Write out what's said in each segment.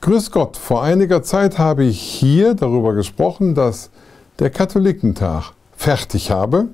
Grüß Gott, vor einiger Zeit habe ich hier darüber gesprochen, dass der Katholikentag fertig habe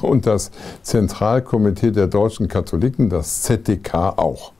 und das Zentralkomitee der deutschen Katholiken, das ZDK, auch.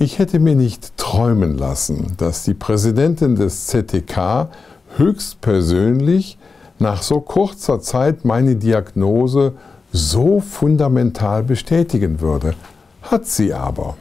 Ich hätte mir nicht träumen lassen, dass die Präsidentin des ZDK höchstpersönlich nach so kurzer Zeit meine Diagnose so fundamental bestätigen würde. Hat sie aber.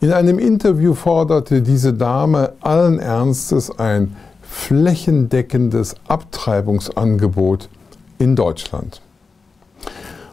In einem Interview forderte diese Dame allen Ernstes ein flächendeckendes Abtreibungsangebot in Deutschland.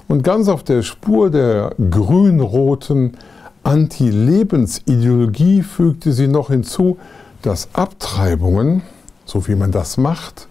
Und ganz auf der Spur der grün-roten Anti-Lebensideologie fügte sie noch hinzu, dass Abtreibungen, so wie man das macht,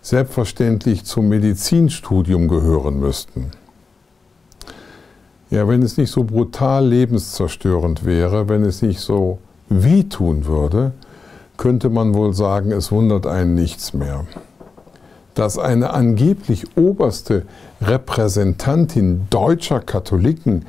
selbstverständlich zum Medizinstudium gehören müssten. Ja, wenn es nicht so brutal lebenszerstörend wäre, wenn es nicht so wehtun würde, könnte man wohl sagen, es wundert einen nichts mehr. Dass eine angeblich oberste Repräsentantin deutscher Katholiken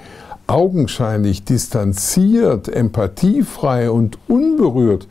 augenscheinlich distanziert, empathiefrei und unberührt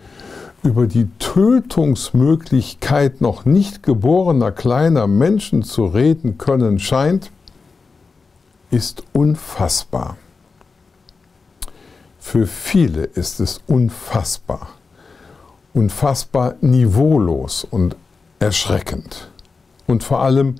über die Tötungsmöglichkeit noch nicht geborener kleiner Menschen zu reden können scheint, ist unfassbar. Für viele ist es unfassbar. Unfassbar niveaulos und erschreckend. Und vor allem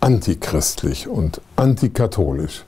antichristlich und antikatholisch.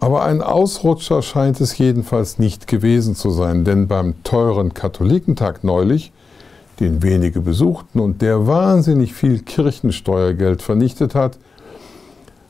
Aber ein Ausrutscher scheint es jedenfalls nicht gewesen zu sein, denn beim teuren Katholikentag neulich, den wenige besuchten und der wahnsinnig viel Kirchensteuergeld vernichtet hat,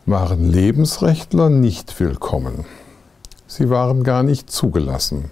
waren Lebensrechtler nicht willkommen. Sie waren gar nicht zugelassen.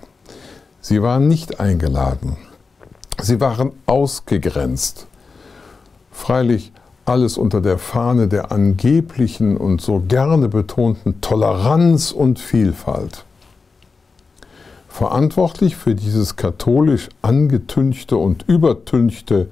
Sie waren nicht eingeladen. Sie waren ausgegrenzt. Freilich alles unter der Fahne der angeblichen und so gerne betonten Toleranz und Vielfalt. Verantwortlich für dieses katholisch angetünchte und übertünchte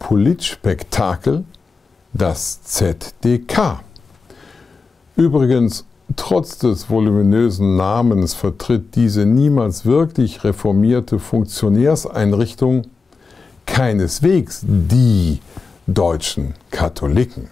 Politspektakel das ZDK. Übrigens, trotz des voluminösen Namens vertritt diese niemals wirklich reformierte Funktionärseinrichtung keineswegs die deutschen Katholiken.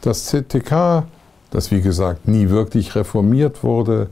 Das ZTK, das wie gesagt nie wirklich reformiert wurde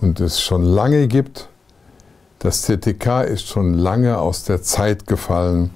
und es schon lange gibt, das ZTK ist schon lange aus der Zeit gefallen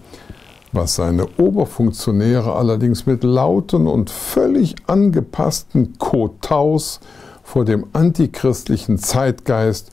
was seine Oberfunktionäre allerdings mit lauten und völlig angepassten Kotaus vor dem antichristlichen Zeitgeist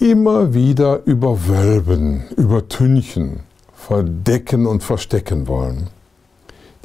immer wieder überwölben, übertünchen, verdecken und verstecken wollen.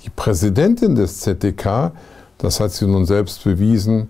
Die Präsidentin des ZDK, das hat sie nun selbst bewiesen,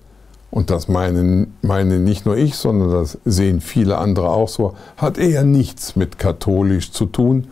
und das meine, meine nicht nur ich, sondern das sehen viele andere auch so, hat eher nichts mit katholisch zu tun,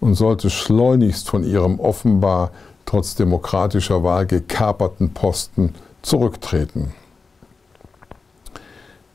und sollte schleunigst von ihrem offenbar trotz demokratischer Wahl gekaperten Posten zurücktreten.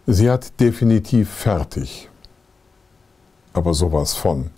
Sie hat definitiv fertig. Aber sowas von.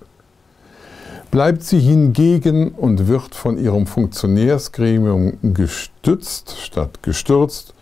Bleibt sie hingegen und wird von ihrem Funktionärsgremium gestützt statt gestürzt,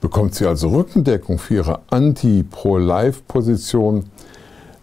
bekommt sie also Rückendeckung für ihre Anti-Pro-Life-Position,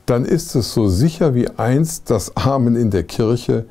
dann ist es so sicher wie einst das Amen in der Kirche,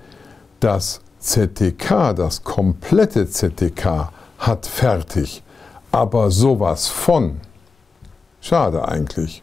das ZTK, das komplette ZTK hat fertig. Aber sowas von. Schade eigentlich.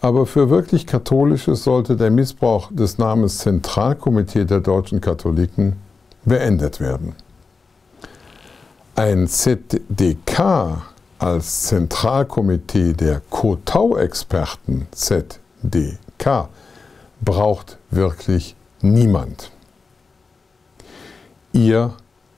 Aber für wirklich Katholisches sollte der Missbrauch des Namens Zentralkomitee der deutschen Katholiken beendet werden. Ein ZDK als Zentralkomitee der Kotau-Experten ZDK DK braucht wirklich niemand. Ihr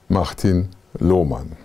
Martin Lohmann.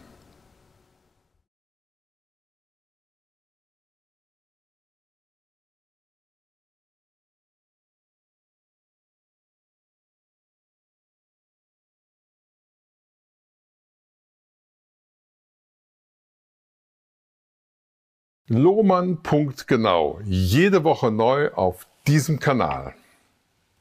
Lohmann Punkt genau. Jede Woche neu auf diesem Kanal.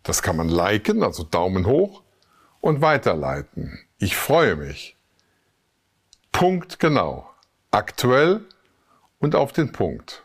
Das kann man liken, also Daumen hoch und weiterleiten. Ich freue mich. Punkt genau. Aktuell und auf den Punkt.